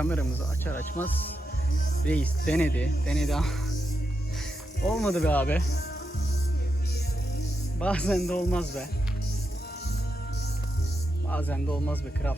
kameramızı açar açmaz reis denedi. Denedi ama olmadı be abi. Bazen de olmaz be. Bazen de olmaz be kral.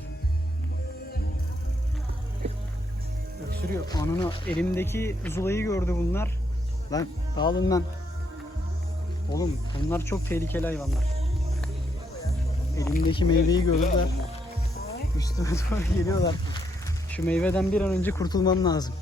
Öksürüyor. Ananı elimdeki zulayı gördü bunlar. Lan dağılın lan. Oğlum bunlar çok tehlikeli hayvanlar. Elimdeki meyveyi gördüler. Üstüme doğru geliyorlar. Şu meyveden bir an önce kurtulmam lazım.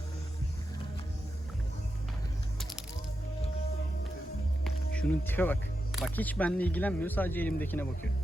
Şunun tipe bak. Bak hiç benimle ilgilenmiyor. Sadece elimdekine bakıyor.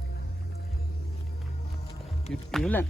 Yürü, yürü lan.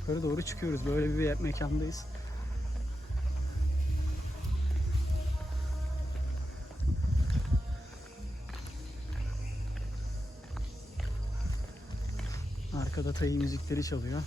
Yukarı doğru çıkıyoruz. Böyle bir mekandayız. Tayı müzikleri çalıyor.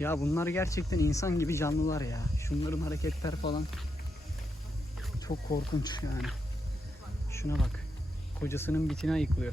Ya bunlar gerçekten insan gibi canlılar ya. Şunların hareketler falan çok korkunç yani. Şuna bak. Kocasının bitini ayıklıyor.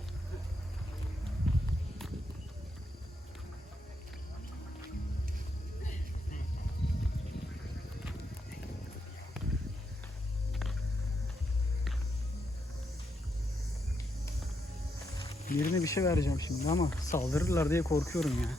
Birine bir şey vereceğim şimdi ama saldırırlar diye korkuyorum ya.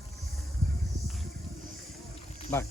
Bak.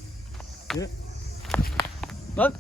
Lan.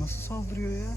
Nasıl saldırıyor ya?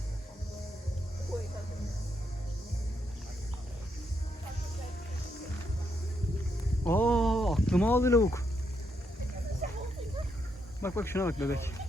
Aa, aklıma aldı lavuk. Bak bak şuna bak bebek.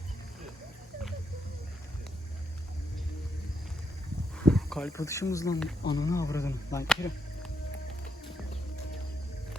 Kalp atışımız lan ananı avradını. Lan.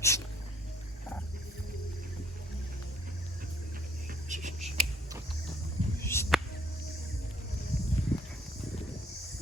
Şşt.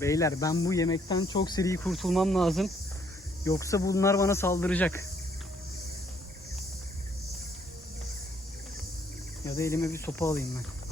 Beyler ben bu yemekten çok seri kurtulmam lazım. Yoksa bunlar bana saldıracak. Ya da elime bir sopa alayım ben.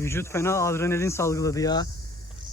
Vücut fena adrenalin salgıladı ya.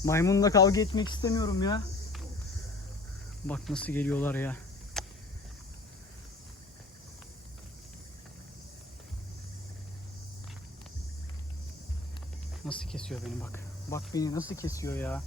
Maymunla kavga etmek istemiyorum ya. Bak nasıl geliyorlar ya. Nasıl kesiyor beni bak. Bak beni nasıl kesiyor ya.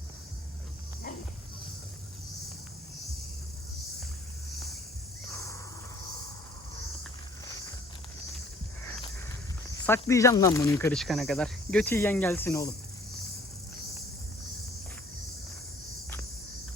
Saklayacağım lan bunu yukarı çıkana kadar. Götü yiyen gelsin oğlum.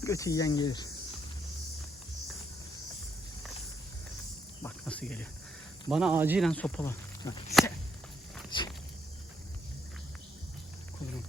Götü yiyen gelir. Bak nasıl geliyor. Bana acilen sopala. Kuyruğum.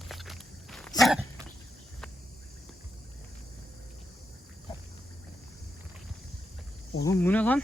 Oğlum bu ne lan?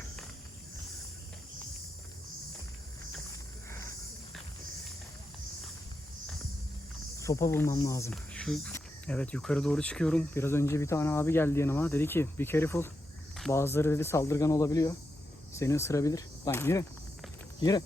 Sopa bulmam lazım. Şu evet yukarı doğru çıkıyorum. Biraz önce bir tane abi geldi yanıma. Dedi ki be careful. Bazıları dedi saldırgan olabiliyor. Seni ısırabilir. Lan yürü. Yürü.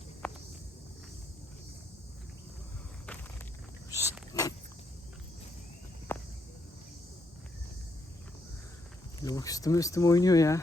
Lavuk üstüme üstüme oynuyor ya.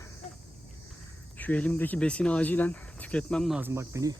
Şu elimdeki besini acilen tüketmem lazım. Bak beni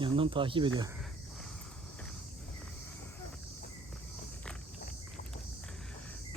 yandan takip ediyor.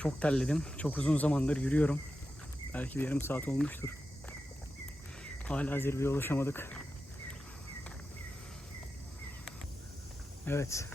Çok terledim. Çok uzun zamandır yürüyorum. Belki bir yarım saat olmuştur. Hala zirveye ulaşamadık. Evet.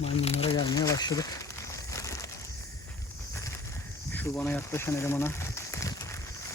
Maymunlara gelmeye başladık. Şu bana yaklaşan elemana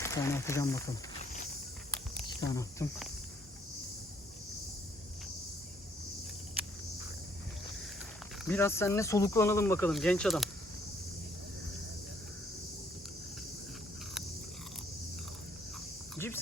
bir tane atacağım bakalım. İki tane attım. Biraz seninle soluklanalım bakalım genç adam.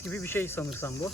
Gibi bir şey sanırsam bu.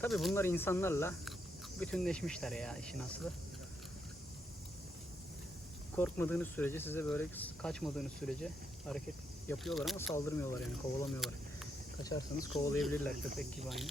Tabi bunlar insanlarla bütünleşmişler ya işin aslı. Korkmadığınız sürece size böyle kaçmadığınız sürece hareket yapıyorlar ama saldırmıyorlar yani kovalamıyorlar. Kaçarsanız kovalayabilirler köpek gibi aynı.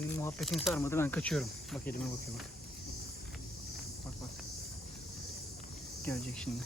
Senin muhabbetin sarmadı ben kaçıyorum. Bak elime bakıyor bak. Bak bak. Gelecek şimdi.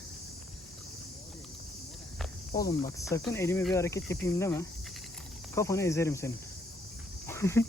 Oğlum bak sakın elime bir hareket yapayım deme. Kafanı ezerim senin.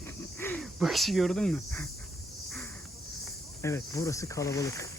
Bakışı gördün mü? evet burası kalabalık.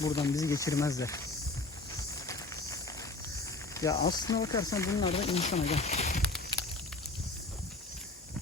Buradan bizi geçirmezler. Ya aslına bakarsan bunlar da insan aga.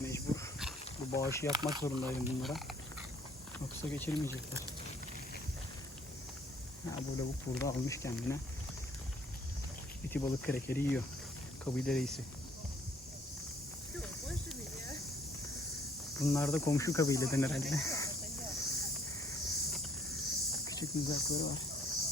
Mecbur bu bağışı yapmak zorundaydım bunlara. Yoksa geçirmeyecekler. Ha bu lavuk burada almış kendine. İti balık krekeri yiyor. Kabile reisi. Bunlar da komşu kabileden herhalde. Küçük mızrakları var.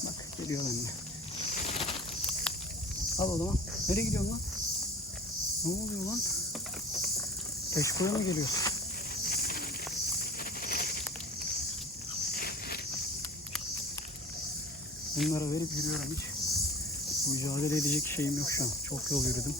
Bak geliyor bende. Al o zaman. Nereye gidiyorsun lan? Ne oluyor lan? Keşkoya mı geliyorsun? Bunlara verip yürüyorum hiç. Mücadele edecek şeyim yok şu an. Çok yol yürüdüm.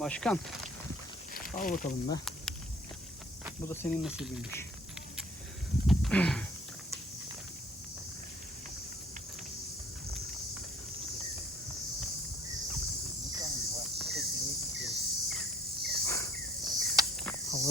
Başkan. Al bakalım be. Bu da senin nasibiymiş.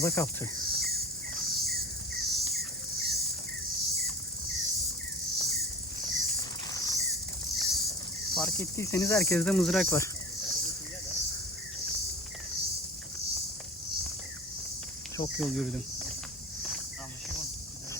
Havada kaptı. Fark ettiyseniz herkeste mızrak var. Çok yol yürüdüm.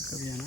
Şaka bir yana.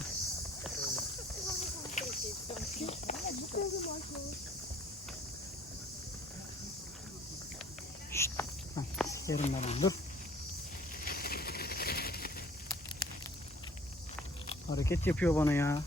Şşt, sikerim ben dur. Hareket yapıyor bana ya.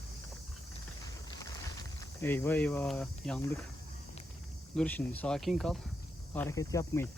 Eyvah eyvah yandık. Dur şimdi sakin kal. Hareket yapmayın.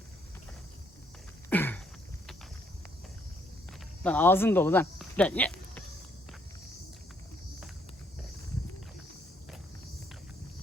Lan ağzın dolu lan. Gel ye.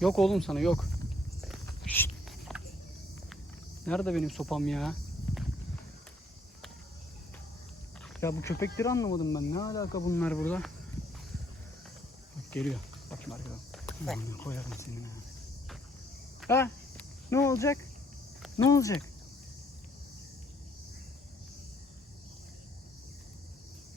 Yok oğlum sana yok. Şşt. Nerede benim sopam ya? Ya bu köpekleri anlamadım ben. Ne alaka bunlar burada? Geliyor. Bak şimdi arkadan. Koyarım seni. Ha? Ne olacak? Ne olacak?